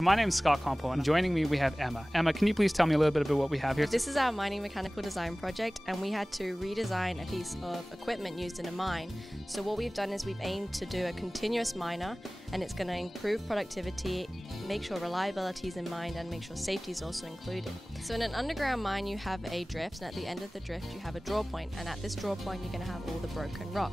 My name's Scott Compo, and joining me we have Emma. Emma, can you please tell me a little bit about what we have here? This is our mining mechanical design project, and we had to redesign a piece of equipment used in a mine. So, what we've done is we've aimed to do a continuous miner, and it's going to improve productivity, make sure reliability is in mind, and make sure safety is also included. So, in an underground mine, you have a drift, and at the end of the drift, you have a draw point, and at this draw point, you're going to have all the broken rock.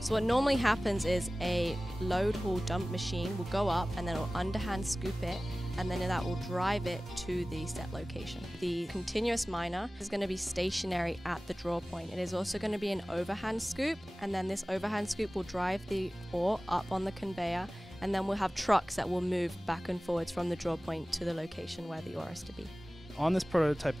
So, what normally happens is a load haul dump machine will go up and then it will underhand scoop it and then that will drive it to the set location. The continuous miner is going to be stationary at the draw point. It is also going to be an overhand scoop, and then this overhand scoop will drive the ore up on the conveyor, and then we'll have trucks that will move back and forwards from the draw point to the location where the ore is to be. On this prototype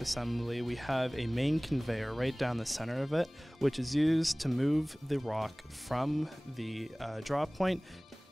assembly, we have a main conveyor right down the center of it, which is used to move the rock from the uh, draw point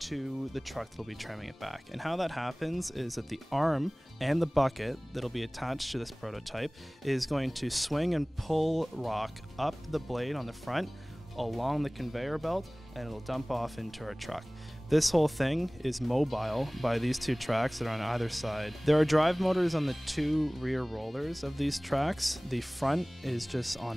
to the truck that'll be trimming it back. And how that happens is that the arm and the bucket that'll be attached to this prototype is going to swing and pull rock up the blade on the front along the conveyor belt and it'll dump off into our truck. This whole thing is mobile by these two tracks that are on either side. There are drive motors on the two rear rollers of these tracks. The front is just on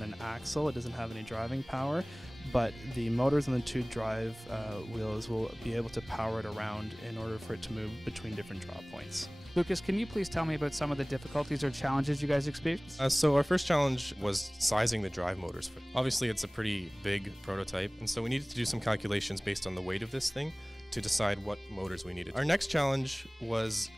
an axle, it doesn't have any driving power but the motors on the two drive uh, wheels will be able to power it around in order for it to move between different draw points. Lukas, can you please tell me about some of the difficulties or challenges you guys experienced? Uh, so our first challenge was sizing the drive motors. Obviously, it's a pretty big prototype, and so we needed to do some calculations based on the weight of this thing to decide what motors we needed. Our next challenge was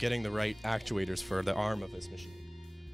getting the right actuators for the arm of this machine.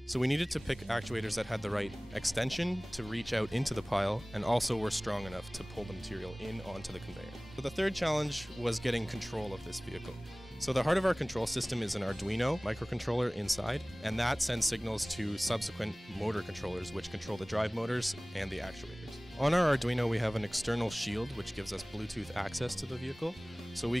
So we needed to pick actuators that had the right extension to reach out into the pile and also were strong enough to pull the material in onto the conveyor. So the third challenge was getting control of this vehicle. So the heart of our control system is an Arduino microcontroller inside, and that sends signals to subsequent motor controllers which control the drive motors and the actuators. On our Arduino, we have an external shield which gives us Bluetooth access to the vehicle. So we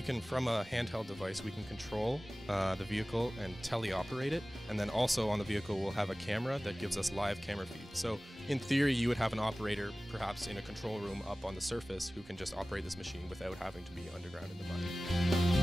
can, from a handheld device, we can control uh, the vehicle and teleoperate it. And then also on the vehicle, we'll have a camera that gives us live camera feed. So in theory, you would have an operator, perhaps in a control room up on the surface, who can just operate this machine without having to be underground in the mine.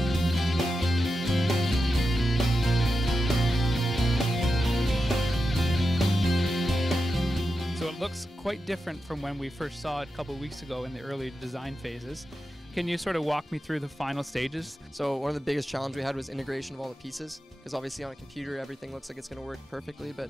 Looks quite different from when we first saw it a couple weeks ago in the early design phases. Can you sort of walk me through the final stages? So one of the biggest challenges we had was integration of all the pieces, because obviously on a computer everything looks like it's going to work perfectly, but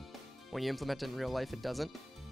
when you implement it in real life, it doesn't.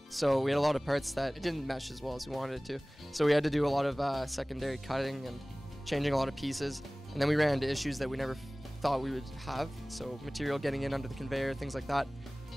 So we had a lot of parts that it didn't mesh as well as we wanted it to. So we had to do a lot of uh, secondary cutting and changing a lot of pieces, and then we ran into issues that we never thought we would have. So material getting in under the conveyor, things like that.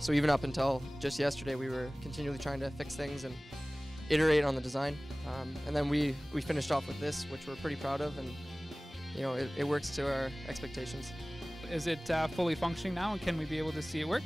So even up until just yesterday, we were continually trying to fix things and iterate on the design. Um, and then we, we finished off with this, which we're pretty proud of, and you know it, it works to our expectations. Is it uh, fully functioning now, and can we be able to see it work?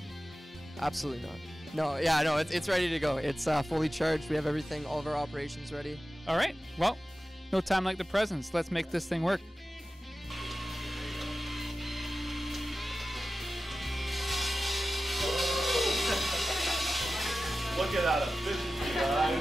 Absolutely not. No, yeah, no, it's, it's ready to go. It's uh, fully charged. We have everything, all of our operations ready. All right. Well, no time like the present. Let's make this thing work. Look at that efficiency, guys.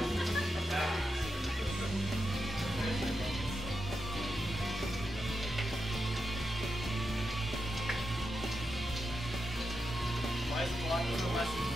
Why is it blocking the lessons?